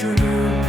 gülün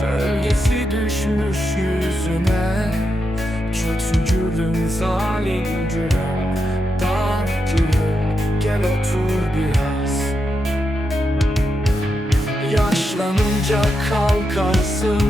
Gölgesi düşmüş yüzüme Kötü gülüm, zalim gülüm gel otur biraz. Yaşlanınca kalkarsın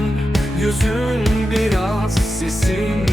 Yüzün biraz sisin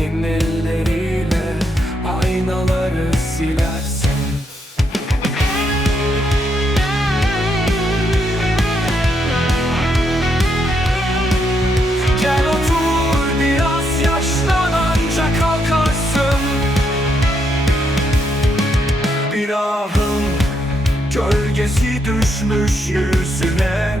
düşmüş yüzüne.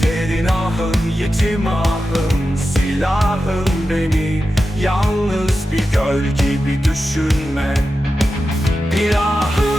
Derin ahın yetim ahın silahın beni Yalnız bir göl gibi düşünme. Bir ahın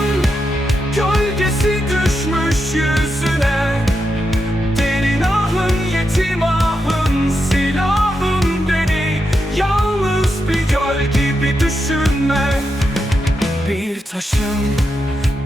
Bir taşın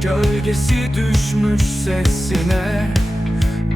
gölgesi düşmüş sesine.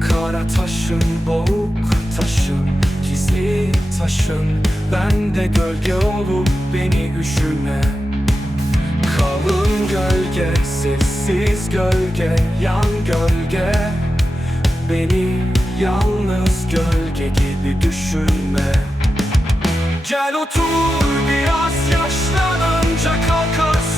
Kara taşın boğuk taşın Gizli taşın. Ben de gölge olup beni üşüme. Kalın gölge, sessiz gölge, yan gölge. Beni yalnız gölge gibi düşünme. Gel otur biraz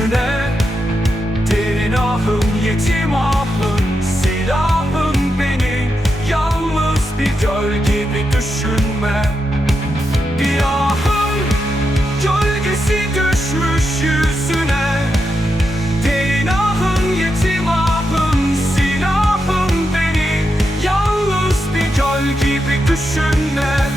yüzüne Derin ahım yetim ahım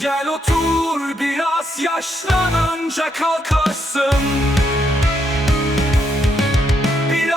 Gel otur biraz yaşlanınca kalkarsın. Bir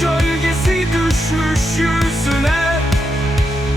gölgesi düşmüş yüzüne.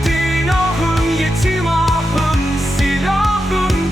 Din ahın yetim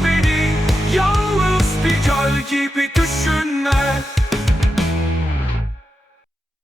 beni Yalnız bir göl gibi düşünme.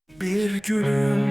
Bir gülün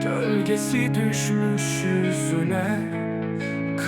gölgesi düşmüş yüzüne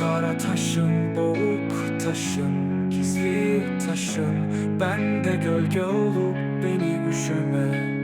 Kara taşın, boğuk taşın, gizli taşın. Ben de gölge olup beni üşüme.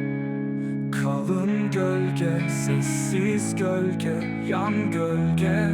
Kalın gölge, sessiz gölge, yan gölge.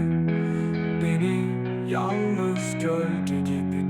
Beni yalnız gölge gibi